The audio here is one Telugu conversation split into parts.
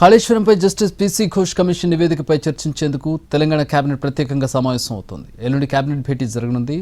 కాళేశ్వరంపై justice P C Ghosh commission నివేదికపై చర్చించేందుకు తెలంగాణ కేబినెట్ ప్రత్యేకంగా సమావేశం అవుతోంది. ఎల్లుండి కేబినెట్ భేటీ జరగనుంది.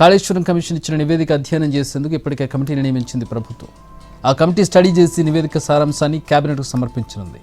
కాళేశ్వరం కమిషన్ ఇచ్చిన నివేదిక అధ్యయనం చేసేందుకు ఇప్పటికే కమిటీని నియమించింది ప్రభుత్వం. ఆ కమిటీ స్టడీ చేసి నివేదిక సారాంశాన్ని కేబినెట్కు సమర్పించనుంది.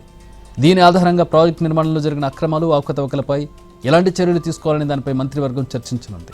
దీని ఆధారంగా ప్రాజెక్టు నిర్మాణంలో జరిగిన అక్రమాలు అవకతవకలపై ఎలాంటి చర్యలు తీసుకోవాలనే దానిపై మంత్రివర్గం చర్చించనుంది.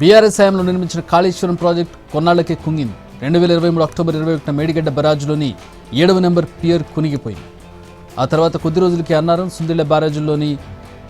బీఆర్ఎస్ హయాంలో నిర్మించిన కాళేశ్వరం ప్రాజెక్టు కొన్నాళ్ళకే కుంగింది. రెండు వేల ఇరవై మూడు అక్టోబర్ ఇరవై ఒకటిన మేడిగడ్డ బరాజ్లోని ఏడవ నెంబర్ పియర్ కునిగిపోయింది. ఆ తర్వాత కొద్ది రోజులకి అన్నారం సుందిళ్ళ బ్యారేజుల్లోని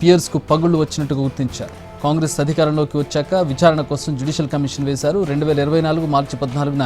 పియర్స్కు పగుళ్ళు వచ్చినట్టుగా గుర్తించారు. కాంగ్రెస్ అధికారంలోకి వచ్చాక విచారణ కోసం జ్యుడిషియల్ కమిషన్ వేశారు. రెండు వేల ఇరవై నాలుగు మార్చి పద్నాలుగున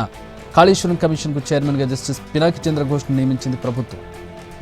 కాళేశ్వరం కమిషన్కు చైర్మన్గా జస్టిస్ పినాకి చంద్రఘోష్ను నియమించింది ప్రభుత్వం.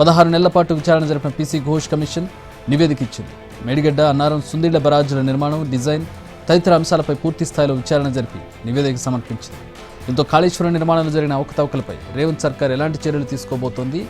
పదహారు నెలల పాటు విచారణ జరిపిన పీసీ ఘోష్ కమిషన్ నివేదిక ఇచ్చింది మేడిగడ్డ అన్నారం సుందిళ్ళ బరాజుల నిర్మాణం డిజైన్ తదితర అంశాలపై పూర్తి స్థాయిలో విచారణ జరిపి నివేదిక సమర్పించింది. దీంతో కాళేశ్వరం నిర్మాణంలో జరిగిన అవకతవకలపై రేవంత్ సర్కార్ ఎలాంటి చర్యలు తీసుకోబోతోంది?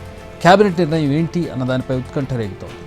కేబినెట్ నిర్ణయం ఏంటి? అన్న దానిపై ఉత్కంఠ రేగుతోంది.